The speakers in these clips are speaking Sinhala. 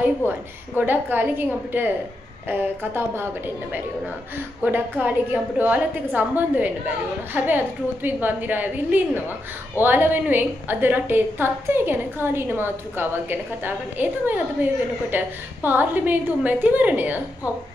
අයිබෝන් ගොඩක් කාලෙකින් අපිට කතා බහකට එන්න බැරි වුණා. ගොඩක් කාලෙකින් අපිට ඔයාලත් එක්ක සම්බන්ධ වෙන්න බැරි වුණා. හැබැයි අද ට්‍රූත් විත් වන්දිරා ඇවිල්ලා ඉන්නවා. ඔයාලා වෙනුවෙන් අද රටේ තත්ත්වය ගැන කාලීන මාතෘකාවක් ගැන කතා කරන්න. ඒ තමයි අද මේ වෙනකොට පාර්ලිමේන්තු මැතිවරණය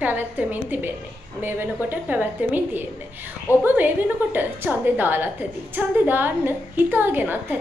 පැවැත්වෙමින් තිබෙන්නේ. මේ වෙනකොට පැවැත්වෙමින් තියෙන්නේ. ඔබ මේ වෙනකොට ඡන්දේ දාලත් ඇති. ඡන්දේ දාන්න හිතාගෙනත් ඇති.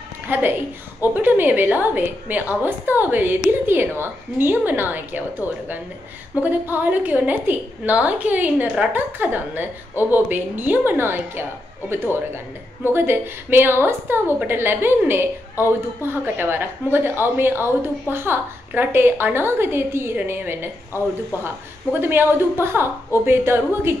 හැබැයි ඔබට මේ වෙලාවේ මේ අවස්ථාව යෙදිලා තියෙනවා නියම නායකයව තෝරගන්න. මොකද පාලකයෝ නැති නායකයෝ ඉන්න රටක් හදන්න ඔබ ඔබේ නියම නායකයා ඔබ තෝරගන්න. මොකද මේ අවස්ථාව ඔබට ලැබෙන්නේ අවුරුදු 5කට වරක්. මොකද මේ අවුරුදු 5 රටේ අනාගතය තීරණය වෙන අවුරුදු 5. මොකද මේ අවුරුදු 5 ඔබේ දරුවගේ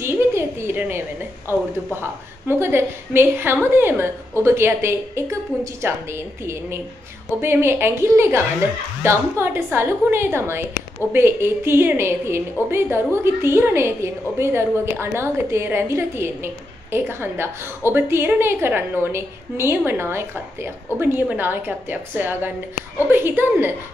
ජීවිතය තීරණය වෙන අවුරුදු 5. මොකද මේ හැමදේම ඔබගේ අතේ එක පුංචි ඡන්දයෙන් තියෙන්නේ. ඔබේ මේ ඇඟිල්ලේ ගාන දම්පාට සලකුණේ තමයි ඔබේ ඒ තීරණය තියෙන්නේ. ඔබේ දරුවගේ තීරණය තියෙන්නේ. ඔබේ දරුවගේ අනාගතය රැඳිලා තියෙන්නේ. ඒක හන්දා ඔබ තීරණය කරන්න ඕනේ නියම නායකත්වයක්. ඔබ නියම නායකත්වයක් සොයාගන්න. ඔබ හිතන්න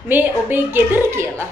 මේ ඔබේ ගෙදර කියලා.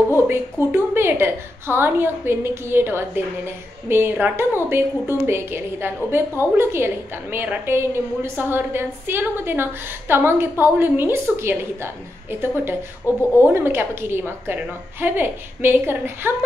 ඔබ ඔබේ කුටුම්බයට හානියක් වෙන්න කීයටවත් දෙන්නේ නැහැ. මේ රටම ඔබේ කුටුම්බය කියලා හිතන්න. ඔබේ පවුල කියලා හිතන්න. මේ රටේ ඉන්නේ මුළු සහෘදයන් සියලුම දෙනා තමන්ගේ පවුලේ මිනිස්සු කියලා හිතන්න. එතකොට ඔබ ඕනම කැපකිරීමක් කරනවා. හැබැයි මේ කරන හැම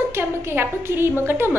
කැපකිරීමකටම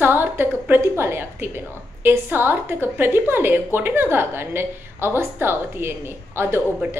සාර්ථක ප්‍රතිඵලයක් තිබෙනවා. ඒ සාර්ථක ප්‍රතිඵලය ගොඩනගා ගන්න අවස්ථාව තියෙන්නේ අද ඔබට.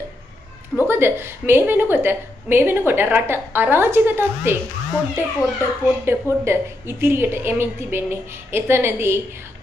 මොකද මේ වෙනකොට මේ වෙනකොට රට අරාජික තත්ත්වයෙන් පොඩ පොඩ පොඩ පොඩ ඉදිරියට එමින් තිබෙන්නේ. එතනදී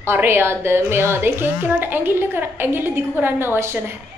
අරයාද මෙයාද එක එක්කෙනාට ඇඟිල්ල කර ඇඟිල්ල දිගු කරන්න අවශ්‍ය නැහැ.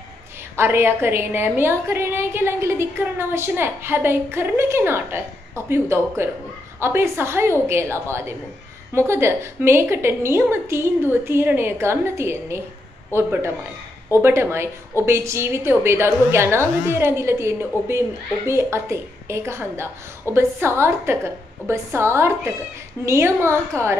අරයා කරේ නෑ මෙයා කරේ නෑ කියලා ඇඟිල්ල දික් කරන්න අවශ්‍ය නෑ. හැබැයි කරන කෙනාට අපි උදව් කරමු. අපේ සහයෝගය ලබා දෙමු. මොකද මේකට නියම තීන්දුව තීරණය ගන්න තියෙන්නේ ඔබටමයි. ඔබටමයි ඔබේ ජීවිතේ ඔබේ දරුවගේ අනාගතය රැඳිලා තියෙන්නේ ඔබේ ඔබේ අතේ. ඒක හන්දා ඔබ සාර්ථක ඔබ සාර්ථක නියමාකාර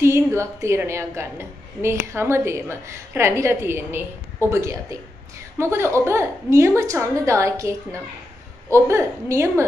තීන්දුවක් තීරණයක් ගන්න. මේ හැමදේම රැඳිලා තියෙන්නේ ඔබගේ අතේ. මොකද ඔබ නියම ඡන්දදායකයෙක් නම් ඔබ නියම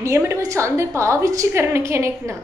නියමටම ඡන්දේ පාවිච්චි කරන කෙනෙක් නම්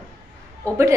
ඔබට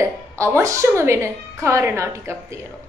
අවශ්‍යම වෙන කාරණා ටිකක් තියෙනවා.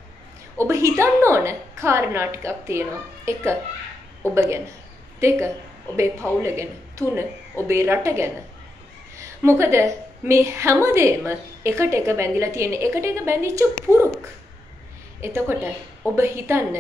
ඔබ හිතන්න ඕන කාරණා ටිකක් තියෙනවා. එක ඔබ ගැන. දෙක ඔබේ පවුල ගැන. තුන ඔබේ රට ගැන. මොකද මේ හැමදේම එකට එක බැඳිලා තියෙන එකට එක බැඳිච්ච පුරුක්. එතකොට ඔබ හිතන්න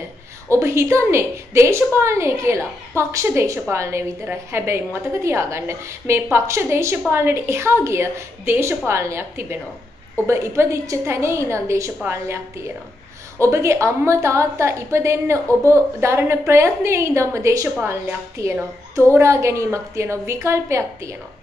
ඔබ හිතන්නේ දේශපාලනය කියලා පක්ෂ දේශපාලනය විතරයි. හැබැයි මතක තියාගන්න මේ පක්ෂ දේශපාලනයට එහා ගිය දේශපාලනයක් තිබෙනවා. ඔබ ඉපදිච්ච තැනේ ඉඳන් දේශපාලනයක් තියෙනවා. ඔබගේ අම්මා තාත්තා ඉපදෙන්න ඔබ දරන ප්‍රයත්නයේ ඉඳන්ම දේශපාලනයක් තියෙනවා. තෝරා ගැනීමක් තියෙනවා, විකල්පයක් තියෙනවා.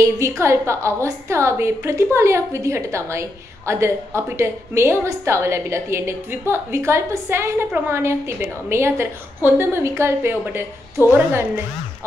ඒ විකල්ප අවස්ථාවේ ප්‍රතිඵලයක් විදිහට තමයි අද අපිට මේ අවස්ථාව ලැබිලා තියෙන්නේ විකල්ප සෑහෙන ප්‍රමාණයක් තිබෙනවා. මේ අතර හොඳම විකල්පය ඔබට තෝරගන්න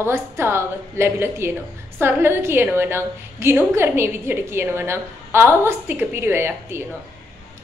අවස්ථාව ලැබිලා තියෙනවා. සරලව කියනවා නම් ගිනුම් කරන්නේ විදිහට කියනවා නම් ආවස්තික පිරිවැයක් තියෙනවා.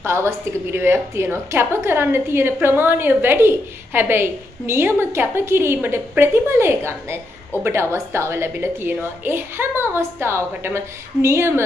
ආවස්තික පිරිවැයක් තියෙනවා. කැප කරන්න තියෙන ප්‍රමාණය වැඩි. හැබැයි නියම කැපකිරීමට ප්‍රතිඵලය ගන්න ඔබට අවස්ථාව ලැබිලා තියෙනවා. ඒ හැම අවස්ථාවකටම නියම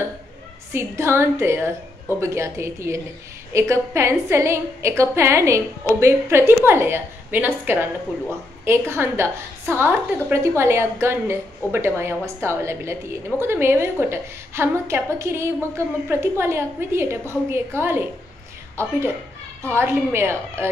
සිද්ධාන්තය ඔබගේ අතේ තියෙන්නේ. එක පැන්සලෙන් එක පෑනෙන් ඔබේ ප්‍රතිඵලය වෙනස් කරන්න පුළුවන්. ඒක හන්දා සාර්ථක ප්‍රතිඵලයක් ගන්න ඔබටමයි අවස්ථාව ලැබිලා තියෙන්නේ. මොකද මේ වෙනකොට හැම කැපකිරීමකම ප්‍රතිඵලයක් විදියට පහුගිය කාලේ අපිට පාර්ලිමය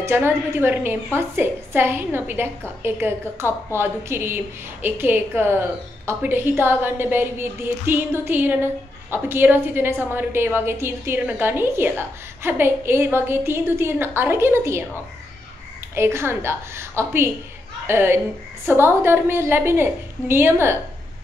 ජනාධිපතිවරණයෙන් පස්සේ සෑහෙන් අපි දැක්කා එක එක කප්පාදු කිරීම එක එක අපිට හිතාගන්න බැරි විදිහේ තීන්දුව තීරණ අපි කියනවා හිතෙන සමහරට ඒ වගේ තීන්දුව තීරණ ගනී කියලා. හැබැයි ඒ වගේ තීන්දුව තීරණ අරගෙන තියෙනවා. ඒක හන්දා අපි ස්වභාව ධර්මයේ ලැබෙන නියම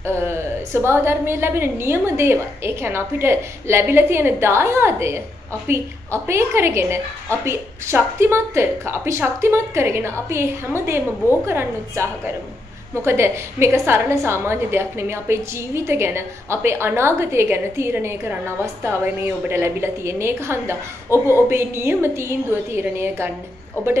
ස්වභාව ධර්මයේ ලැබෙන නියම දේවල්. ඒ කියන්නේ අපිට ලැබිලා තියෙන දායාදය අපි අපේ කරගෙන අපි ශක්තිමත් අපි ශක්තිමත් කරගෙන අපි හැමදේම බෝ කරන්න උත්සාහ කරමු. මොකද මේක සරල සාමාන්‍ය දෙයක් නෙමෙයි. අපේ ජීවිත ගැන අපේ අනාගතය ගැන තීරණය කරන්න අවස්ථාවයි මේ ඔබට ලැබිලා තියෙන්නේ. ඒක හන්දා ඔබ ඔබේ නියම තීන්දුව තීරණය ගන්න. ඔබට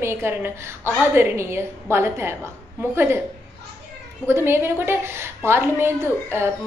මේ කරන ආදරණීය බලපෑමක්. මොකද මොකද මේ වෙනකොට පාර්ලිමේන්තු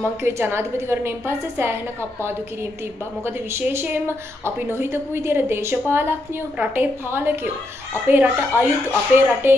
මං කිව්වේ ජනාධිපතිවරණයෙන් පස්සේ සෑහෙන කප්පාදු කිරීම තිබ්බා. මොකද විශේෂයෙන්ම අපි නොහිතපු විදියට දේශපාලඥයෝ රටේ පාලකයෝ අපේ රට අයුතු අපේ රටේ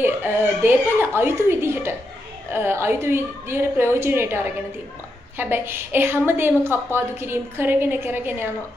දේපල අයුතු විදිහට අයුතු විදියට ප්‍රයෝජනයට අරගෙන තිබ්බා. හැබැයි ඒ හැමදේම කප්පාදු කිරීම කරගෙන කරගෙන යනවා.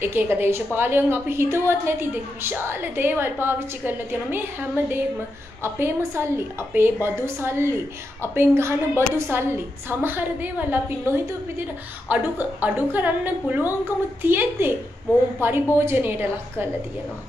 එක එක දේශපාලයන් අපි හිතුවත් නැති විශාල දේවල් පාවිච්චි කරලා තියෙනවා. මේ හැමදේම අපේම සල්ලි, අපේ බදු සල්ලි, අපෙන් ගහන බදු සල්ලි. සමහර දේවල් අපි නොහිතුව විදිහට අඩු අඩු කරන්න පුළුවන්කම තියෙද්දී මොවුන් පරිභෝජනයට ලක් කරලා තියෙනවා.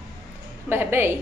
හැබැයි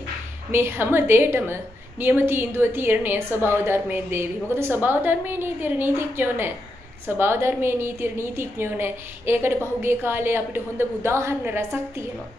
මේ හැම දෙයකම නියම තීන්දුව තීරණය ස්වභාව ධර්මයේ දේවි. මොකද ස්වභාව ධර්මයේ නීතිය නීතිඥයෝ නැහැ. ස්වභාව ධර්මයේ නීතිය නීතිඥයෝ නැහැ. ඒකට පහුගිය කාලේ අපිට හොඳ උදාහරණ රසක් තියෙනවා.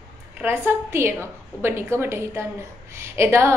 රසක් තියෙනවා. ඔබ නිකමට හිතන්න. එදා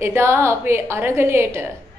එදා අපේ අරගලයට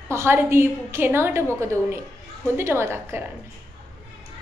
පහර දීපු කෙනාට මොකද වුනේ? හොඳට මතක් කරන්න.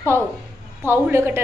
පව් පවුලකට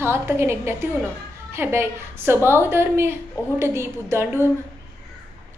තාත්තා කෙනෙක් නැති වුණා. හැබැයි ස්වභාව ධර්මයේ ඔහුට දීපු දඬුවම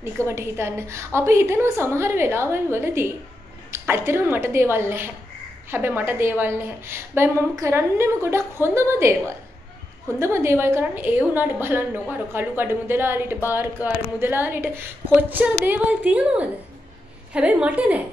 නිකමට හිතන්න. අපි හිතනවා සමහර වෙලාවල් වලදී ඇත්තටම මට දේවල් නැහැ. හැබැයි මට දේවල් නැහැ. බෑ මම කරන්නෙම ගොඩක් හොඳම දේවල්. හොඳම දේවල් කරන්න ඒ වුණාට බලන්නකො අර කළු කඩ මුදලාලිට බාරකාර මුදලාලිට කොච්චර දේවල් තියෙනවද? හැබැයි මට නෑ.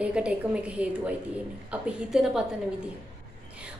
ඒකට එකම එක හේතුවයි තියෙන්නේ. අපි හිතන පතන විදිහ.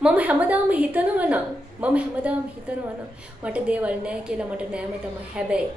මම හැමදාම හිතනවා නම් මම හැමදාම හිතනවා නම් මට දේවල් නෑ කියලා මට නෑම තමයි. හැබැයි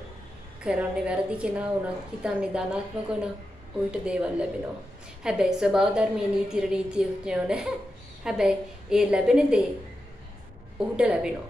කරන්නේ වැරදි කෙනා වුණත් හිතන්නේ ධනාත්මක වුණා ඔයිට දේවල් ලැබෙනවා. හැබැයි ස්වභාව ධර්මයේ නීතිර නීතිඥයෝ නැහැ. හැබැයි ඒ ලැබෙන දේ ඔහුට ලැබෙනවා.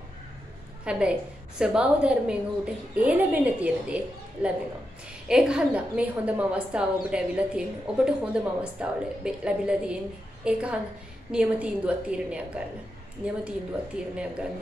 හැබැයි ස්වභාව ධර්මයෙන් ඔහුට ඒ ලැබෙන්න තියෙන දේ ලැබෙනවා. ඒක හන්දා මේ හොඳම අවස්ථාව ඔබට ඇවිල්ලා තියෙන්නේ. ඔබට හොඳම අවස්ථාව ලැබිලා තියෙන්නේ. ඒක හන්දා නියම තීන්දුවක් තීරණයක් ගන්න. නියම තීන්දුවක් තීරණයක් ගන්න.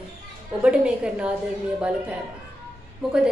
ඔබට මේ කරන ආදරණීය බලපෑම. මොකද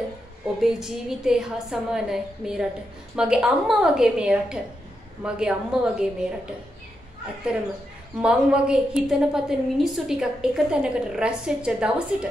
ඔබේ ජීවිතේ හා සමානයි මේ රට. මගේ අම්මා වගේ මේ රට. මගේ අම්මා වගේ මේ රට. ඇත්තරම මං වගේ හිතන පතන මිනිස්සු ටිකක් එක තැනකට රැස් වෙච්ච දවසට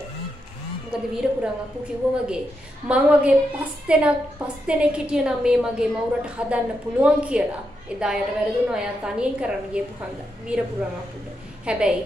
මොකද වීරපුරන් අප්පු කිව්වා වගේ මං වගේ පස් දෙනෙක් පස් දෙනෙක් හිටියනම් මේ මගේ මවුරට හදන්න පුළුවන් කියලා එදා යට වැරදුනා එයා තනියෙන් කරන්න ගියපු හන්ද වීරපුරන් අප්පුට හැබැයි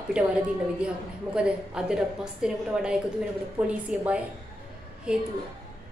අපිට වරදින්න විදිහක් නැහැ. මොකද අදට පස් දෙනෙකුට වඩා එකතු වෙනකොට පොලිසිය බය හේතුව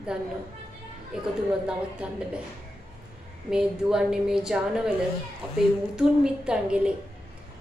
දන්නවා එකතු වුණොත් නවත්තන්න බෑ. මේ දුවන්නේ මේ ජානවල අපේ මුතුන් මිත්තන්ගෙලේ.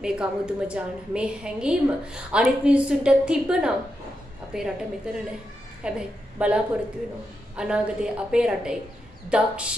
මේ කමුතුම ජාන. මේ හැඟීම අනිත් මිනිස්සුන්ට තිබ්බනම් අපේ රට මෙතන නෑ. හැබැයි බලාපොරොත්තු වෙනවා. අනාගතයේ අපේ රටේ දක්ෂ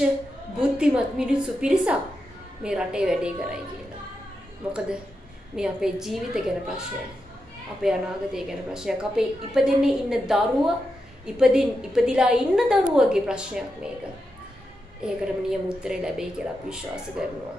බුද්ධිමත් මිනිස්සු පිරිසක් මේ රටේ වැඩේ කරයි කියලා. මොකද මේ අපේ ජීවිත ගැන ප්‍රශ්නයක් අපේ අනාගතය ගැන ප්‍රශ්නයක් අපේ ඉපදෙන්නේ ඉන්න දරුවා ඉපදින් ඉපදිලා ඉන්න දරුවගේ ප්‍රශ්නයක් මේක ඒකටම නියම උත්තරේ ලැබෙයි කියලා අපි විශ්වාස කරනවා.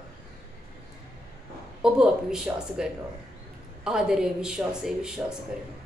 ඔබ අපි විශ්වාස කරනවා. ආදරය විශ්වාසය විශ්වාස කරනවා.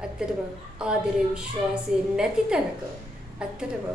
ඇත්තටම ආදරය විශ්වාසය නැති තැනක ඇත්තටම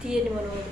තියෙන මොනවද?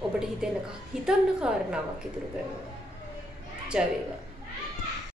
ඔබට හිතෙන්න හිතන්න කාරණාවක් ඉතුරු කරනවා. ජය වේවා.